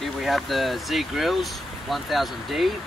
Here we have the Z Grills 1000D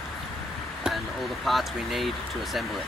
and all the parts we need to assemble it.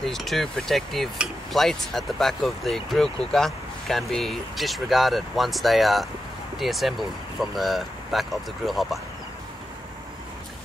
These two protective plates at the back of the grill cooker can be disregarded once they are deassembled from the back of the grill hopper.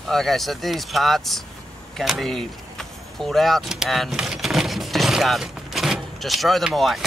Okay, so these parts can be pulled out and discarded. Just throw them away.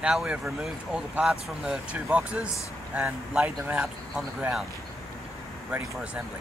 Now we have removed all the parts from the two boxes and laid them out on the ground, ready for assembly.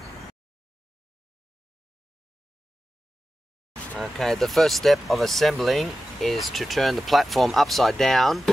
Okay, the first step of assembling is to turn the platform upside down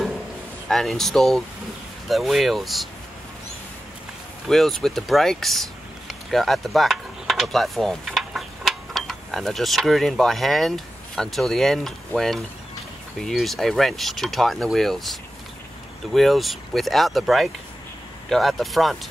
and install the wheels. Wheels with the brakes go at the back of the platform and are just screwed in by hand until the end when we use a wrench to tighten the wheels. The wheels without the brake go at the front.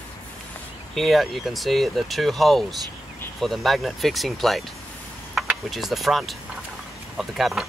Here you can see the two holes for the magnet fixing plate, which is the front of the cabinet.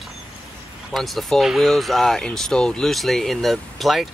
Once the four wheels are installed loosely in the plate,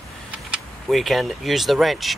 we can use the wrench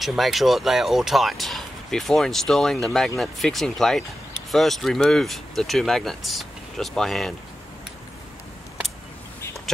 to make sure they are all tight. Before installing the magnet fixing plate, first remove the two magnets just by hand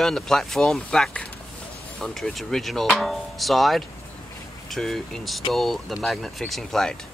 turn the platform back onto its original side to install the magnet fixing plate.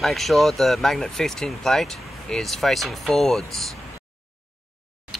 Make sure the magnet fixing plate is facing forwards.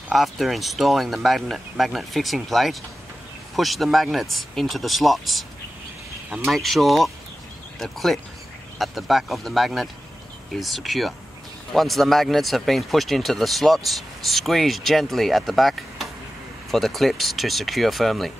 After installing the magnet, magnet fixing plate, push the magnets into the slots and make sure the clip at the back of the magnet is secure. Once the magnets have been pushed into the slots, squeeze gently at the back for the clips to secure firmly.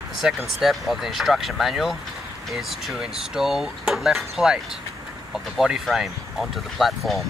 The second step of the instruction manual is to install the left plate of the body frame onto the platform.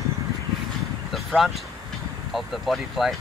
The front of the body plate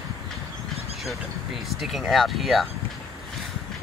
should be sticking out here.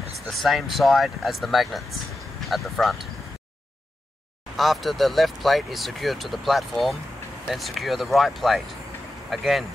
It's the same side as the magnets at the front. After the left plate is secured to the platform, then secure the right plate. Again,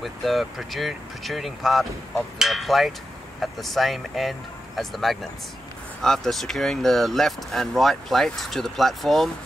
with the protruding part of the plate at the same end as the magnets. After securing the left and right plates to the platform,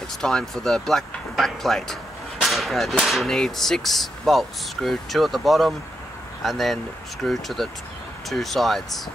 it's time for the black back plate. Okay, this will need six bolts, screwed two at the bottom and then screwed to the two sides.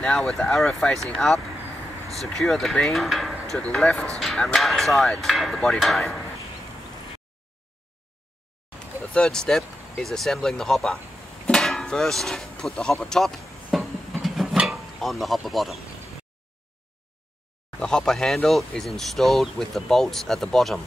Now with the arrow facing up, secure the beam to the left and right sides of the body frame. Third step is assembling the hopper. First, put the hopper top on the hopper bottom. The hopper handle is installed with the bolts at the bottom.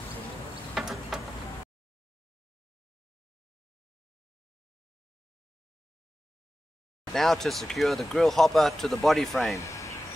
Now to secure the grill hopper to the body frame.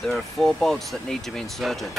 There are four bolts that need to be inserted,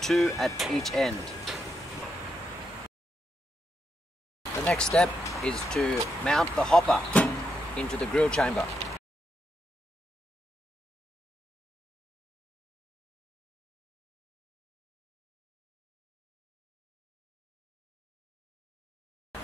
two at each end. The next step is to mount the hopper into the grill chamber.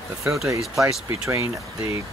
The filter is placed between the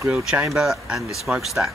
grill chamber and the smokestack,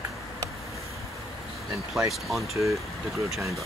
then placed onto the grill chamber.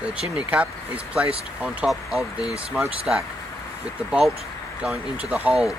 The chimney cap is placed on top of the smokestack with the bolt going into the hole.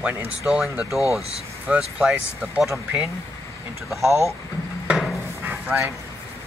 When installing the doors, first place the bottom pin into the hole, frame,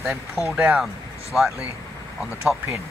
then pull down slightly on the top pin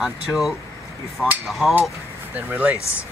until you find the hole, then release.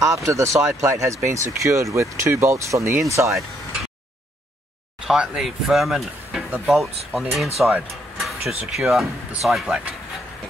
After the side plate has been secured with two bolts from the inside. Tightly firmen the bolts on the inside to secure the side plate.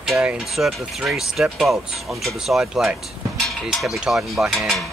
Okay, insert the three step bolts onto the side plate. These can be tightened by hand.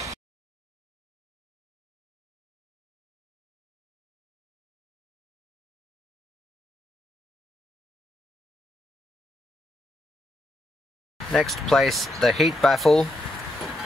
Next place the heat baffle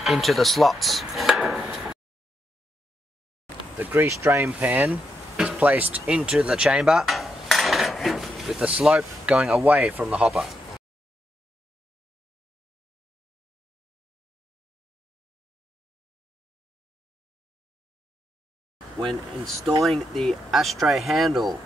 into the slots. The grease drain pan is placed into the chamber with the slope going away from the hopper. When installing the ashtray handle,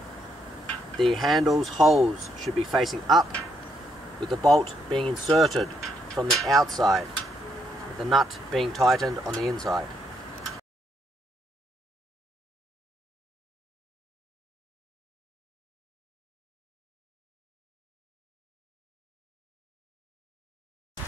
the handle's holes should be facing up with the bolt being inserted from the outside, the nut being tightened on the inside.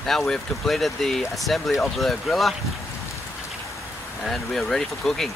Now we've completed the assembly of the griller and we are ready for cooking.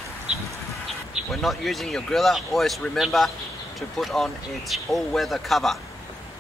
When not using your griller, always remember to put on its all-weather cover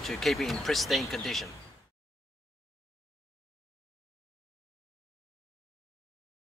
to keep it in pristine condition.